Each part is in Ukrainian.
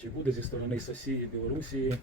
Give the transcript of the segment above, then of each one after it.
чи буде зі сторони Росії Білорусі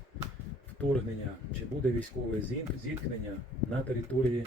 вторгнення, чи буде військове зіткнення на території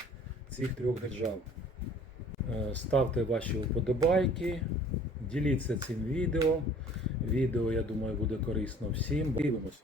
цих трьох держав. Е, Ставте ваші вподобайки, діліться цим відео. Відео, я думаю, буде корисно всім. Дивимось.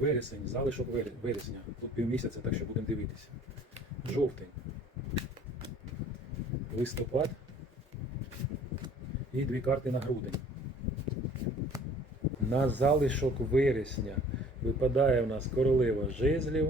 Вересень, залишок вересня. Тут півмісяця, так що будемо дивитися. Жовтень. Листопад. І дві карти на грудень. На залишок вересня випадає у нас королева жезлів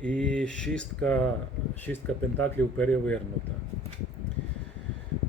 і шістка, шістка пентаклів перевернута.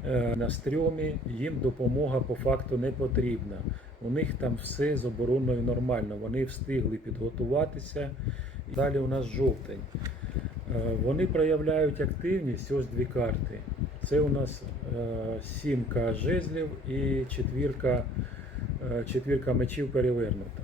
Е, На стрьомі їм допомога по факту не потрібна. У них там все з обороною нормально. Вони встигли підготуватися. Далі у нас жовтень. Е, Вони проявляють активність, ось дві карти. Це у нас е, сімка жезлів і четвірка, четвірка мечів перевернута.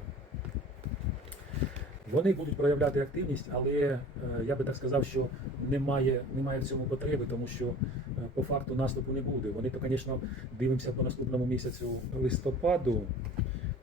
Вони будуть проявляти активність, але е, я би так сказав, що немає, немає в цьому потреби, тому що е, по факту наступу не буде. Вони то, звісно, дивимося по наступному місяцю листопаду.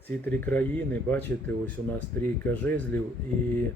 Ці три країни, бачите, ось у нас трійка жезлів і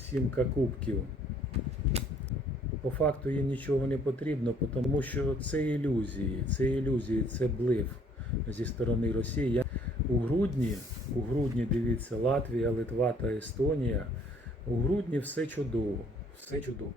сімка кубків. По факту їм нічого не потрібно, тому що це ілюзії, це ілюзії, це блеф зі сторони Росії. У грудні, у грудні, дивіться, Латвія, Литва та Естонія. У грудні все чудово, все чудово.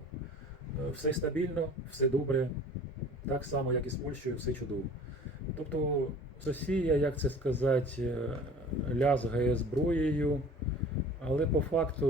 Е, Все стабільно, все добре. Так само, як і з Польщею, все чудово. Тобто Росія, як це сказати, е, лязгає зброєю, але по факту